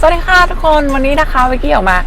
สวัสดีค่ะทุกคนวันนี้นะคะวิกกี้ออกมา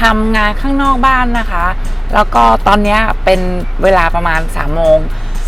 ทำงานข้างนอกบ้านนะคะ แล้วก็ตอนนี้เป็นเวลาประมาณ3ามโมง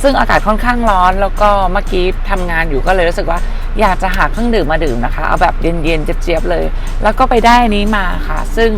ซึ่งอากาศค่อนข้างร้อน แล้วก็เมื่อกี้ทำงานอยู่ก็เลยรู้สึกว่าอยากจะหาเครื่องดื่มมาดื่มนะคะ เอาแบบเย็นๆเจี๊ยบๆเลย แล้วก็ไปได้นี้มาค่ะ ซึ่ง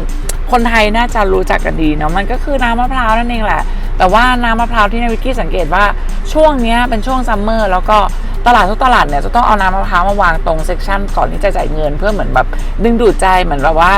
คนไทยน่าจะรู้จักกันดีเนาะมันก็คือน้ำมะพร้าวนั่นเองแหละ แต่ว่าน้ำมะพร้าวที่ในวิกกี้สังเกตว่าช่วงนี้เป็นช่วงซัมเมอร์แล้วก็ ตลาดทุกตลาดเนี่ยจะต้องเอาน้ำมะพร้าวมาวางตรงเซกชันก่อนที่จะจ่ายเงินเพื่อเหมือนแบบดึงดูดใจเหมือนแบบว่า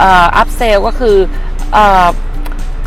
อ่ออัพเซลก็คืออ่อ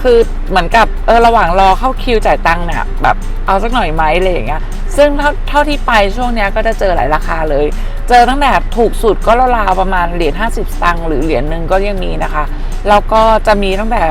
คือเหมือนกับเออระหว่างรอเข้าคิวจ่ายตังค์เนี่ยแบบเอาสักหน่อยไหมอะไรอย่างเงี้ยซึ่งเท่าเท่าที่ไปช่วงเนี้ยก็จะเจอหลายราคาเลย เจอตั้งแต่ถูกสุดก็ราวๆประมาณเหรียญ50 สตางค์หรือเหรียญหนึ่งก็ยังมีนะคะ แล้วก็จะมีตั้งแต่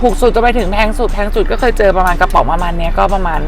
ถูกสุดจะไปถึงแพงสุดแพงสุดก็เคยเจอประมาณกระป๋องประมาณเนี้ยก็ประมาณ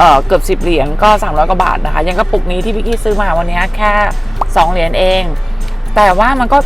เออเกือบ 10 เหรียญก็ 300 กว่าบาทนะคะ ยังกระปุกนี้ที่พี่กี้ซื้อมาวันนี้แค่ 2 เหรียญเอง แต่ว่ามันก็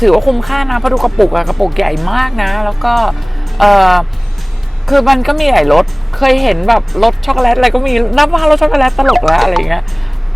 ถือว่าคุ้มค่านะเพราะดูกระปุกอะกระปุกใหญ่มากนะ แล้วก็เออคือมันก็มีหลายรสเคยเห็นแบบรสช็อกโกแลตอะไรก็มีนับว่ารสช็อกโกแลตตลกแล้วอะไรอย่างเงี้ย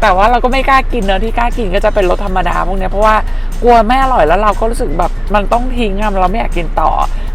แต่ว่าเราก็ไม่กล้ากินเนอะที่กล้ากินก็จะเป็นรสธรรมดาพวกเนี้ยเพราะว่ากลัวไม่อร่อยแล้วเราก็รู้สึกแบบมันต้องทิ้งอะเราไม่อยากกินต่อ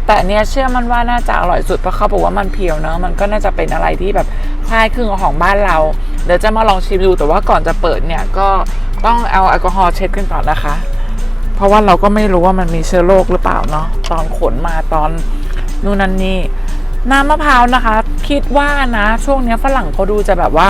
แต่อันเนี้ยเชื่อมันว่าน่าจะอร่อยสุดเพราะเขาบอกว่ามันเพียวเนอะมันก็น่าจะเป็นอะไรที่แบบคล้ายคลึงกับของบ้านเรา เดี๋ยวจะมาลองชิมดูแต่ว่าก่อนจะเปิดเนี่ยก็ต้องเอาแอลกอฮอล์เช็ดกันก่อนนะคะ เพราะว่าเราก็ไม่รู้ว่ามันมีเชื้อโรคหรือเปล่าเนาะตอนขนมาตอนนู่นนั่นนี่น้ำมะพร้าวนะคะ คิดว่านะ ช่วงเนี้ยฝรั่งเขาดูจะแบบว่า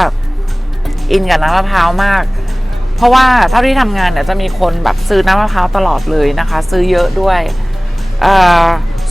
อินกับน้ำมะพร้าวมาก เพราะว่าเท่าที่ทำงานเนี่ยจะมีคนแบบซื้อน้ำมะพร้าวตลอดเลยนะคะ ซื้อเยอะด้วย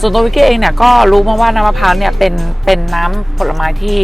ส่วนตัววิกกี้เองเนี่ยก็รู้มาว่าน้ำมะพร้าวเนี่ยเป็นเป็นน้ำผลไม้ที่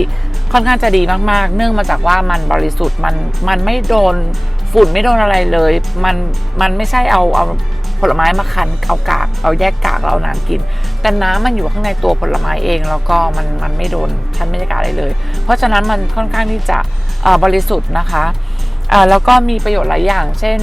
ค่อนข้างจะดีมากๆ เนื่องมาจากว่ามันบริสุทธิ์มันมันไม่โดนฝุ่นไม่โดนอะไรเลย มันมันไม่ใช่เอาเอาผลไม้มาคั้นเอากากเอาแยกกากแล้วเอาน้ำกิน แต่น้ำมันอยู่ข้างในตัวผลไม้เอง แล้วก็มันมันไม่โดนชั้นบรรยากาศอะไรเลย เพราะฉะนั้นมันค่อนข้างที่จะบริสุทธิ์นะคะแล้วก็มีประโยชน์หลายอย่าง เช่น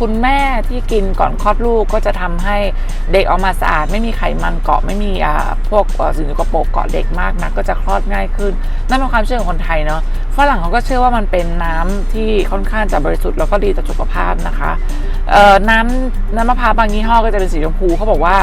คุณแม่ที่กินก่อนคลอดลูกก็จะทำให้เด็กออกมาสะอาด ไม่มีไขมันเกาะไม่มีอ่าพวกอ่อสิ่งสกปรกเกาะเด็กมากนะก็จะคลอดง่ายขึ้น นั่นเป็นความเชื่อของคนไทยเนาะฝรั่งเขาก็เชื่อว่ามันเป็นน้ำที่ค่อนข้างจะบริสุทธิ์แล้วก็ดีต่อสุขภาพนะคะน้ำน้ำมะพร้าวบางยี่ห้อก็จะเป็นสีชมพูเขาบอกว่า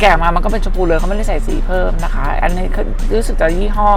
แก่มามันก็เป็นชมพูเลยเขาไม่ได้ใส่สีเพิ่มนะคะ อันนี้รู้สึกจะยี่ห้อ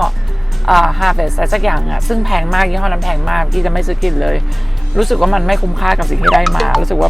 ฮาร์เวสอะไรสักอย่างอะซึ่งแพงมากยี่ห้อนั้นแพงมากที่จะไม่ซื้อกินเลย รู้สึกว่ามันไม่คุ้มค่ากับสิ่งที่ได้มา รู้สึกว่า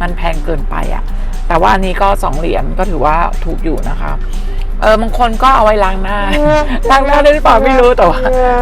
มันแพงเกินไปอะแต่ว่าอันนี้ก็สองเหรียญก็ถือว่าถูกอยู่นะคะเออบางคนก็เอาไว้ล้างหน้าล้างหน้าได้หรือเปล่าไม่รู้แต่ว่า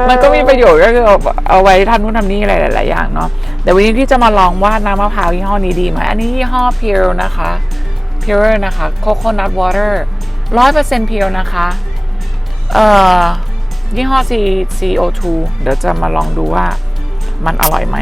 มันก็มีประโยชน์ก็คือเอาไว้ทำนู่นทำนี่อะไรหลายๆอย่างเนาะเดี๋ยววันนี้ที่จะมาลองว่าน้ำมะพร้าวยี่ห้อนี้ดีไหมอันนี้ยี่ห้อ Pure นะคะ Pure นะคะ Coconut Water ร้อยเปอร์เซ็นต์ Pure นะคะเอ่อ ยี่ห้อ C CO2 เดี๋ยวจะมาลองดูว่ามันอร่อยไหม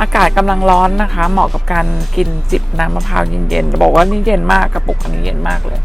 อากาศกำลังร้อนนะคะ เหมาะกับการกินจิบน้ำมะพร้าวเย็นๆบอกว่านี่เย็นมากกระปุกอันนี้เย็นมากเลย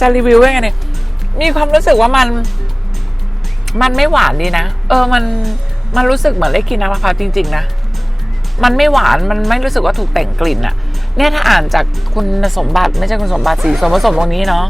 จะรีวิวยังไงเนี่ยมีความรู้สึกว่ามัน มันไม่หวานดีนะ เออมันมันรู้สึกเหมือนได้กินน้ำมะพร้าวจริง ๆ นะ มันไม่หวานมันไม่รู้สึกว่าถูกแต่งกลิ่นอะเนี่ยถ้าอ่านจากคุณสมบัติไม่ใช่คุณสมบัติสีส่วนผสมตรงนี้เนาะ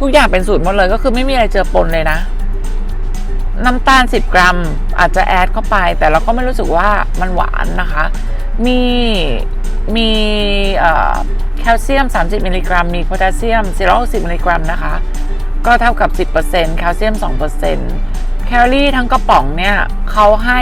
ทุกอย่างเป็นสูตรหมดเลยก็คือไม่มีอะไรเจือปนเลยนะ น้ำตาล 10 กรัม อาจจะแอดเข้าไป แต่เราก็ไม่รู้สึกว่ามันหวานนะคะ มีมีแคลเซียม 30 มิลลิกรัม มีโพแทสเซียม460มิลลิกรัมนะคะ ก็เท่ากับ 10%แคลเซียม 2%แคลอรี่ทั้งกระป๋องเนี่ยเขาให้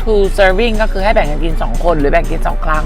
two serving ก็คือให้แบ่งกันกิน 2 คนหรือแบ่งกิน 2 ครั้ง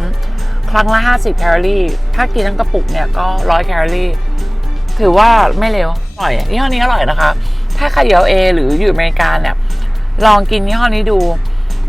ครั้งละ 50 แคลอรี่ ถ้ากินทั้งกระปุกเนี่ยก็ 100 แคลอรี่ ถือว่าไม่เร็วอร่อยยี่ห้อนี้อร่อยนะคะ ถ้าใครอยู่เอหรืออยู่อเมริกาเนี่ยลองกินยี่ห้อนี้ดู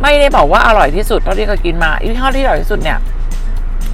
ไม่ได้บอกว่าอร่อยที่สุดเท่าที่เคยกินมายี่ห้อที่อร่อยที่สุดเนี่ย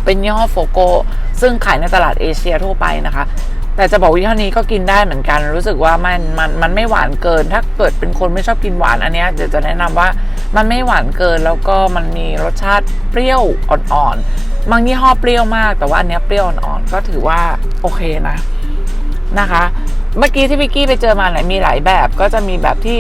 เป็นยี่ห้อโฟโกซึ่งขายในตลาดเอเชียทั่วไปนะคะ แต่จะบอกวิธีนี้ก็กินได้เหมือนกัน รู้สึกว่ามันมันมันไม่หวานเกิน ถ้าเกิดเป็นคนไม่ชอบกินหวานอันนี้เดี๋ยวจะแนะนำว่ามันไม่หวานเกินแล้วก็มันมีรสชาติเปรี้ยวอ่อนๆบางยี่ห้อเปรี้ยวมาก แต่ว่าอันนี้เปรี้ยวอ่อนๆก็ถือว่าโอเคนะนะคะ เมื่อกี้ที่พิกกี้ไปเจอมาเนี่ยมีหลายแบบก็จะมีแบบที่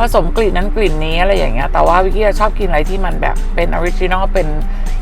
ผสมกลิ่นนั้นกลิ่นนี้อะไรอย่างเงี้ยแต่ว่าวิกกี้จะชอบกินอะไรที่มันแบบเป็นออริจินอลเป็น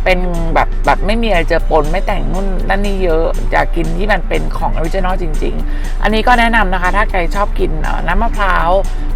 เป็นแบบแบบไม่มีอะไรเจอปนไม่แต่งนู่นนั่นนี่เยอะอยากกินที่มันเป็นของออริจินอลจริง ๆ อันนี้ก็แนะนำนะคะ ถ้าใครชอบกินน้ำมะพร้าว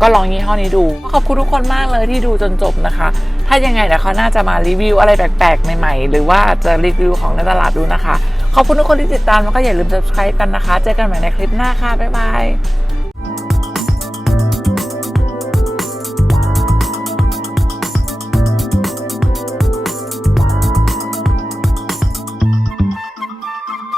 ก็ลองยี่ห้อนี้ดูขอบคุณทุกคนมากเลยที่ดูจนจบนะคะ ถ้ายังไงเดี๋ยวเขาน่าจะมารีวิวอะไรแปลกๆใหม่ๆ หรือว่าจะรีวิวของในตลาดดูนะคะขอบคุณทุกคนที่ติดตามแล้วก็อย่าลืม subscribe กันนะคะ เจอกันใหม่ในคลิปหน้าค่ะบ๊ายบาย